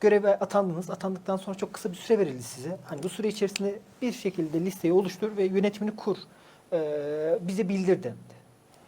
göreve atandınız. Atandıktan sonra çok kısa bir süre verildi size. Hani bu süre içerisinde bir şekilde listeyi oluştur ve yönetimini kur. Ee, bize bildir dendi.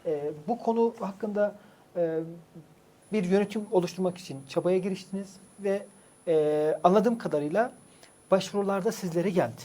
Ee, bu konu hakkında e, bir yönetim oluşturmak için çabaya giriştiniz ve e, anladığım kadarıyla başvurularda sizlere geldi.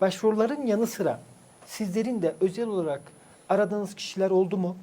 Başvuruların yanı sıra sizlerin de özel olarak aradığınız kişiler oldu mu?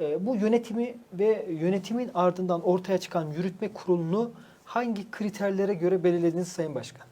E, bu yönetimi ve yönetimin ardından ortaya çıkan yürütme kurulunu hangi kriterlere göre belirlediniz Sayın Başkan?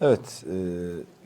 Evet, e,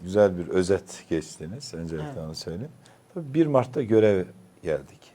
güzel bir özet geçtiniz. Öncelikle Evet. onu söyleyeyim. Tabii 1 Mart'ta görev geldik.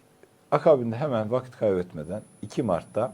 Akabinde hemen vakit kaybetmeden 2 Mart'ta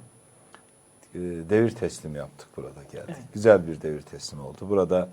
e, devir teslimi yaptık burada geldik. Evet. Güzel bir devir teslimi oldu. Burada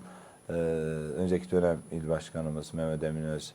e, önceki dönem il başkanımız Mehmet Emin Öz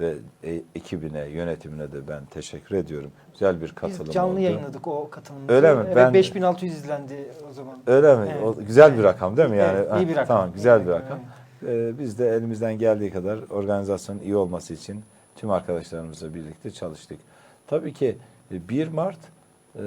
ve e, ekibine, yönetimine de ben teşekkür ediyorum. Güzel bir katılım Biz canlı oldu. yayınladık o katılımımızı. Öyle mi? Evet, Ben- 5600 izlendi o zaman. Öyle mi? Evet. O güzel bir rakam değil mi yani? Evet, iyi bir rakam. Tamam, güzel bir Evet, rakam. Ee, biz de elimizden geldiği kadar organizasyonun iyi olması için tüm arkadaşlarımızla birlikte çalıştık. Tabii ki e, 1 Mart e,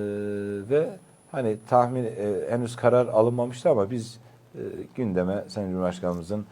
ve hani tahmin e, henüz karar alınmamıştı ama biz e, gündeme Sayın Cumhurbaşkanımızın e,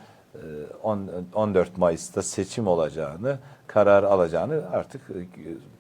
14 Mayıs'ta seçim olacağını, karar alacağını artık e,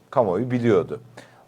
kamuoyu biliyordu.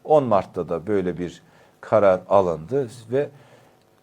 10 Mart'ta da böyle bir karar alındı ve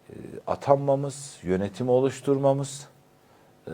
e, atanmamız, yönetimi oluşturmamız, e,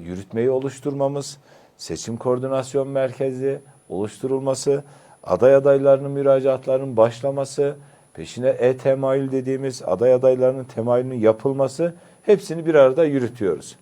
yürütmeyi oluşturmamız, seçim koordinasyon merkezi oluşturulması, aday adaylarının müracaatlarının başlaması, peşine e-temayül dediğimiz aday adaylarının temayülünün yapılması hepsini bir arada yürütüyoruz.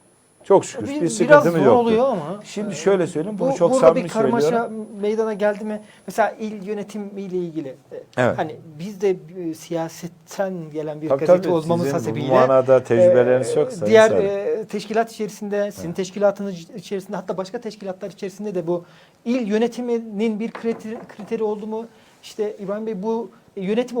Çok şükür Bir- bir, biraz sıkıntımız yoktu. oluyor ama. Şimdi e, şöyle söyleyeyim, bunu Bu, çok burada samimi bir karmaşa söylüyorum. meydana geldi mi? Mesela il yönetimiyle ilgili. e, Evet. Hani biz de e, siyasetten gelen bir Tabii gazete tabii, olmamız hasebiyle. bu manada tecrübeleriniz e, çok sayın Diğer e, teşkilat içerisinde, sizin teşkilatınız içerisinde hatta başka teşkilatlar içerisinde de bu il yönetiminin bir kriteri, kriteri oldu mu? İşte İbrahim Bey bu yönetimi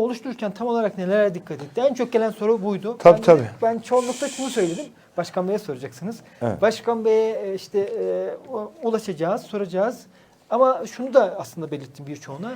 oluştururken tam olarak nelere dikkat etti? En çok gelen soru buydu. Tabii, ben, tabii. Ben çoğunlukla şunu söyledim. Başkan Bey'e soracaksınız. Evet. Başkan Bey'e e, işte e, ulaşacağız, soracağız. Ama şunu da aslında belirttim birçoğuna.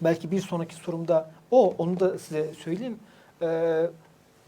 Belki bir sonraki sorumda o, onu da size söyleyeyim. E,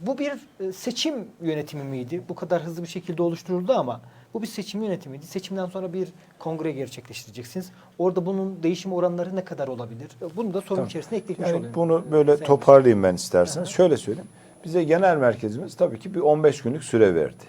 bu bir e, seçim yönetimi miydi? Bu kadar hızlı bir şekilde oluşturuldu ama bu bir seçim yönetimiydi. Seçimden sonra bir kongre gerçekleştireceksiniz. Orada bunun değişim oranları ne kadar olabilir? Bunu da sorun Tamam. içerisine eklemiş Yani olayım. bunu böyle Sayın toparlayayım ben isterseniz. Aha. Şöyle söyleyeyim. Bize genel merkezimiz tabii ki bir 15 günlük süre verdi.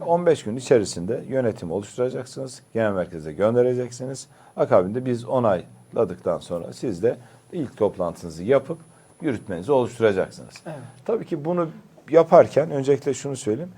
15 gün içerisinde yönetim oluşturacaksınız. Genel merkeze göndereceksiniz. Akabinde biz onayladıktan sonra siz de ilk toplantınızı yapıp yürütmenizi oluşturacaksınız. Evet. Tabii ki bunu yaparken öncelikle şunu söyleyeyim.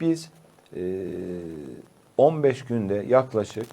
Biz 15 günde yaklaşık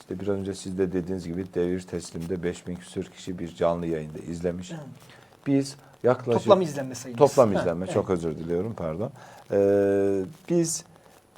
işte biraz önce siz de dediğiniz gibi devir teslimde 5000 küsür kişi bir canlı yayında izlemiş. Biz yaklaşık Toplam izlenme sayımız. Toplam izlenme çok özür diliyorum pardon. Ee, biz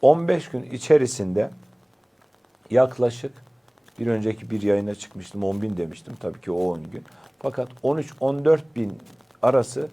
15 gün içerisinde yaklaşık bir önceki bir yayına çıkmıştım 10 bin demiştim tabii ki o 10 gün. Fakat 13-14 bin arası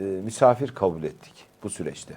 e, misafir kabul ettik bu süreçte.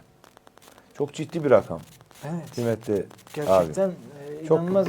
Çok ciddi bir rakam. Evet. Kıymetli abi. Gerçekten e, Çok bir rakam.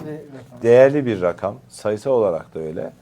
Değerli bir rakam. Sayısal olarak da öyle.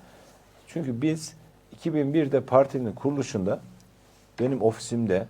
Çünkü biz 2001'de partinin kuruluşunda benim ofisimde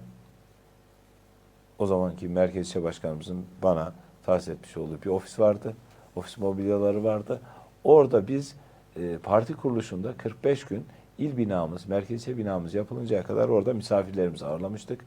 o zamanki Merkez İlçe Başkanımızın bana tahsis etmiş olduğu bir ofis vardı. Ofis mobilyaları vardı. Orada biz e, parti kuruluşunda 45 gün il binamız, Merkez binamız yapılıncaya kadar orada misafirlerimizi ağırlamıştık.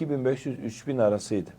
2500-3000 arasıydı.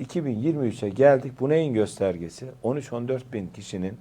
2023'e geldik. Bu neyin göstergesi? 13-14 bin kişinin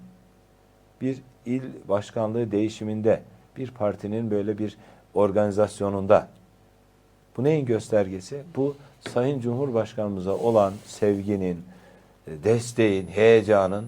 bir il başkanlığı değişiminde, bir partinin böyle bir organizasyonunda. Bu neyin göstergesi? Bu Sayın Cumhurbaşkanımıza olan sevginin, e, desteğin, heyecanın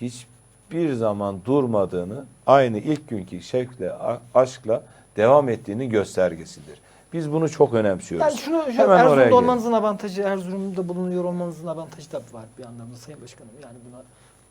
hiçbir zaman durmadığını, aynı ilk günkü şevkle, aşkla devam ettiğinin göstergesidir. Biz bunu çok önemsiyoruz. Yani şunu, şu Hemen oraya Erzurum'da gelelim. olmanızın avantajı, Erzurum'da bulunuyor olmanızın avantajı da var bir anlamda Sayın Başkanım. Yani buna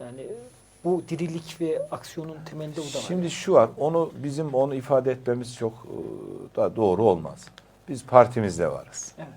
yani bu dirilik ve aksiyonun temelinde bu da var. Şimdi şu var, onu bizim onu ifade etmemiz çok e, da doğru olmaz. Biz partimizde varız. Evet.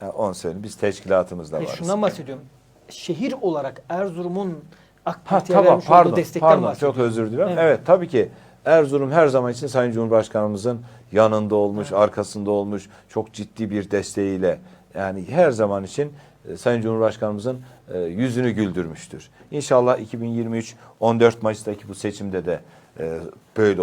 Yani onu söyleyeyim, biz teşkilatımızda Hayır, varız. şundan bahsediyorum. Şehir olarak Erzurum'un AK Ha, Parti'ye tamam, vermiş pardon, olduğu destekten pardon, bahsediyorum. çok özür dilerim. Evet. Evet. tabii ki Erzurum her zaman için Sayın Cumhurbaşkanımızın yanında olmuş, arkasında olmuş, çok ciddi bir desteğiyle yani her zaman için e, Sayın Cumhurbaşkanımızın e, yüzünü güldürmüştür. İnşallah 2023 14 Mayıs'taki bu seçimde de e, böyle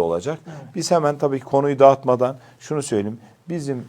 olacak. Biz hemen tabii konuyu dağıtmadan şunu söyleyeyim. Bizim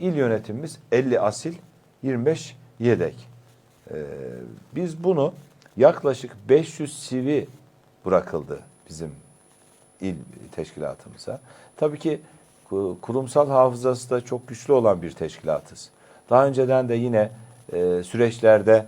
il yönetimimiz 50 asil, 25 yedek. Biz bunu yaklaşık 500 CV bırakıldı bizim il teşkilatımıza. Tabii ki ku- kurumsal hafızası da çok güçlü olan bir teşkilatız. Daha önceden de yine e, süreçlerde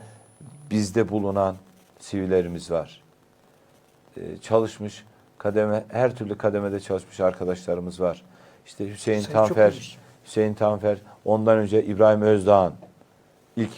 bizde bulunan sivrilerimiz var. E, çalışmış kademe her türlü kademede çalışmış arkadaşlarımız var. İşte Hüseyin Tanfer. Hüseyin Tanfer, ondan önce İbrahim Özdağ'ın ilk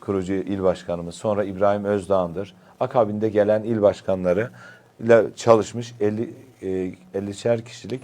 kurucu il başkanımız, sonra İbrahim Özdağ'ındır. Akabinde gelen il başkanları ile çalışmış 50 e, 50'şer kişilik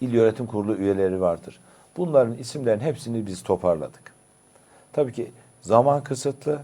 il yönetim kurulu üyeleri vardır. Bunların isimlerin hepsini biz toparladık. Tabii ki zaman kısıtlı.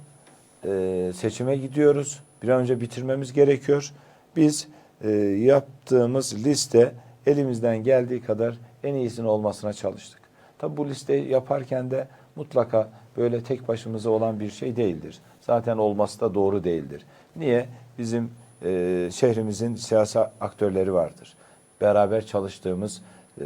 e, seçime gidiyoruz. Bir an önce bitirmemiz gerekiyor. Biz e, yaptığımız liste elimizden geldiği kadar en iyisinin olmasına çalıştık. Tabii bu listeyi yaparken de mutlaka böyle tek başımıza olan bir şey değildir. Zaten olması da doğru değildir. Niye? Bizim e, şehrimizin siyasi aktörleri vardır. Beraber çalıştığımız e,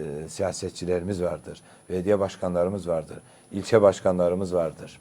siyasetçilerimiz vardır. Belediye başkanlarımız vardır. ilçe başkanlarımız vardır.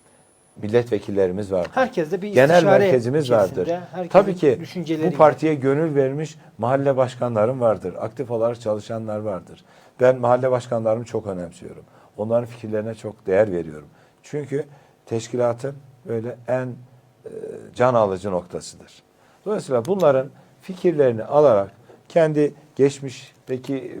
Milletvekillerimiz vardır. Herkes de bir Genel merkezimiz vardır. Tabii ki bu partiye gönül vermiş mahalle başkanlarım vardır. Aktif olarak çalışanlar vardır. Ben mahalle başkanlarımı çok önemsiyorum. Onların fikirlerine çok değer veriyorum. Çünkü teşkilatın böyle en e, can alıcı noktasıdır. Dolayısıyla bunların fikirlerini alarak kendi geçmişteki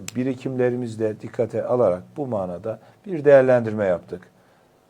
birikimlerimizle dikkate alarak bu manada bir değerlendirme yaptık.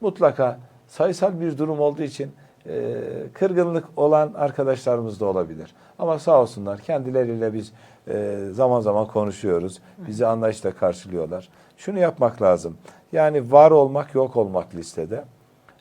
Mutlaka sayısal bir durum olduğu için e, kırgınlık olan arkadaşlarımız da olabilir. Ama sağ olsunlar kendileriyle biz e, zaman zaman konuşuyoruz. Bizi anlayışla karşılıyorlar. Şunu yapmak lazım. Yani var olmak yok olmak listede.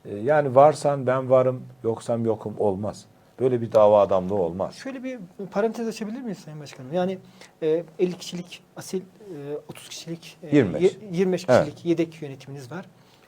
E, yani varsan ben varım, yoksam yokum olmaz. Böyle bir dava adamlığı olmaz. Şöyle bir parantez açabilir miyiz Sayın Başkanım? Yani e, 50 kişilik asil, e, 30 kişilik, e, 25. ye- 25 Evet. kişilik yedek yönetiminiz var.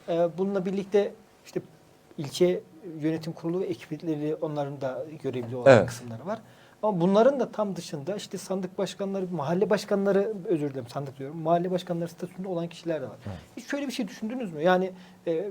E, bununla birlikte işte ilçe yönetim kurulu ve ekipleri onların da görevli olan Evet. kısımları var. Ama bunların da tam dışında işte sandık başkanları, mahalle başkanları, özür dilerim sandık diyorum, mahalle başkanları statüsünde olan kişiler de var. Hiç şöyle bir şey düşündünüz mü? Yani e, e,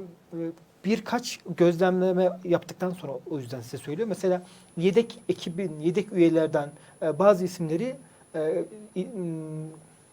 birkaç gözlemleme yaptıktan sonra o yüzden size söylüyorum. Mesela yedek ekibin, yedek üyelerden e, bazı isimleri e, i-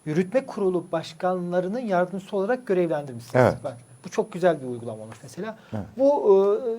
yürütme kurulu başkanlarının yardımcısı olarak görevlendirmişsiniz. Evet. Var. Bu çok güzel bir uygulama olmuş mesela. Evet. Bu e,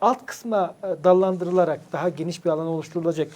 alt kısma e, dallandırılarak daha geniş bir alan oluşturulacak.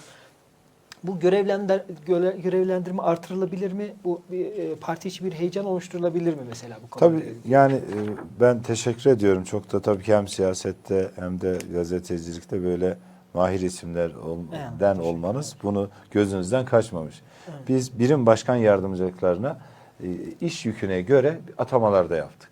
Bu görevlender, göre- görevlendirme artırılabilir mi? Bu bir, e, parti içi bir heyecan oluşturulabilir mi mesela bu konuda? Tabii yani e, ben teşekkür ediyorum. Çok da tabii ki hem siyasette hem de gazetecilikte böyle mahir isimlerden teşekkür olmanız bunu gözünüzden kaçmamış. Evet. Biz birim başkan yardımcılıklarına e, iş yüküne göre atamalar da yaptık.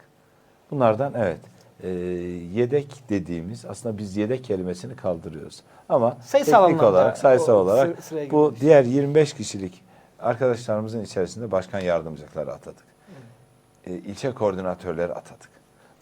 Bunlardan evet e, yedek dediğimiz aslında biz yedek kelimesini kaldırıyoruz. Ama Sayısal teknik olarak sayısal olarak bu girmiş. diğer 25 kişilik arkadaşlarımızın içerisinde başkan yardımcılıkları atadık. E, ilçe koordinatörleri atadık.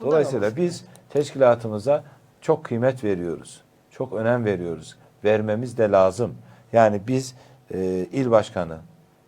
Dolayısıyla biz teşkilatımıza çok kıymet veriyoruz. Çok önem veriyoruz. Vermemiz de lazım. Yani biz e, il başkanı,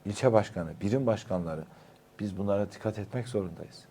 ilçe başkanı, birim başkanları biz bunlara dikkat etmek zorundayız.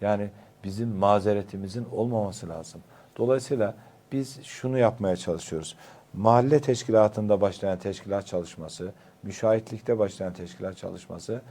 Yani bizim mazeretimizin olmaması lazım. Dolayısıyla biz şunu yapmaya çalışıyoruz. Mahalle teşkilatında başlayan teşkilat çalışması, müşahitlikte başlayan teşkilat çalışması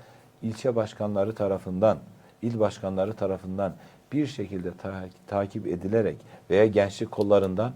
ilçe başkanları tarafından, il başkanları tarafından bir şekilde ta- takip edilerek veya gençlik kollarından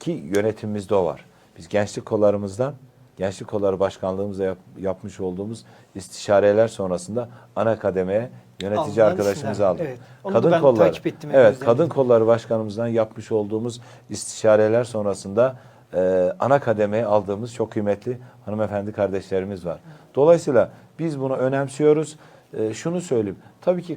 ki yönetimimizde o var. Biz gençlik kollarımızdan, gençlik kolları başkanlığımızda yap- yapmış olduğumuz istişareler sonrasında ana kademeye yönetici Alınan arkadaşımızı aldık. Evet. Onu da ben takip ettim, Evet, kadın kolları başkanımızdan yapmış olduğumuz istişareler sonrasında e, ana kademeye aldığımız çok kıymetli hanımefendi kardeşlerimiz var. Dolayısıyla biz bunu önemsiyoruz. E, şunu söyleyeyim. Tabii ki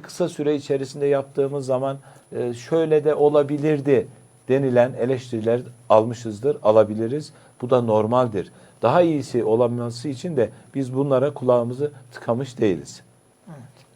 kısa süre içerisinde yaptığımız zaman e, şöyle de olabilirdi denilen eleştiriler almışızdır, alabiliriz. Bu da normaldir. Daha iyisi olaması için de biz bunlara kulağımızı tıkamış değiliz.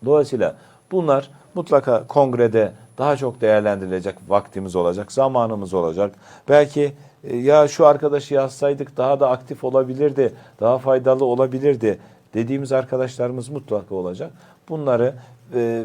Dolayısıyla bunlar mutlaka kongrede daha çok değerlendirilecek vaktimiz olacak, zamanımız olacak. Belki e, ya şu arkadaşı yazsaydık daha da aktif olabilirdi, daha faydalı olabilirdi dediğimiz arkadaşlarımız mutlaka olacak. Bunları e,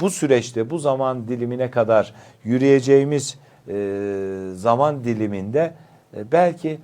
bu süreçte, bu zaman dilimine kadar yürüyeceğimiz e, zaman diliminde e, belki e,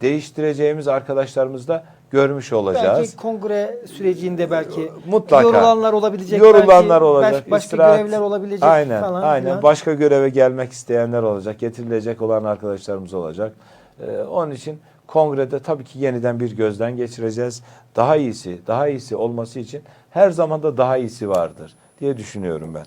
değiştireceğimiz arkadaşlarımız da görmüş olacağız. Belki kongre sürecinde belki Mutlaka. yorulanlar olabilecek. Yorulanlar belki olacak. baş- Başka istirahat- görevler olabilecek aynen, falan. Aynen. filan. Başka göreve gelmek isteyenler olacak. Getirilecek olan arkadaşlarımız olacak. Ee, onun için kongrede tabii ki yeniden bir gözden geçireceğiz. Daha iyisi, daha iyisi olması için her zaman da daha iyisi vardır diye düşünüyorum ben.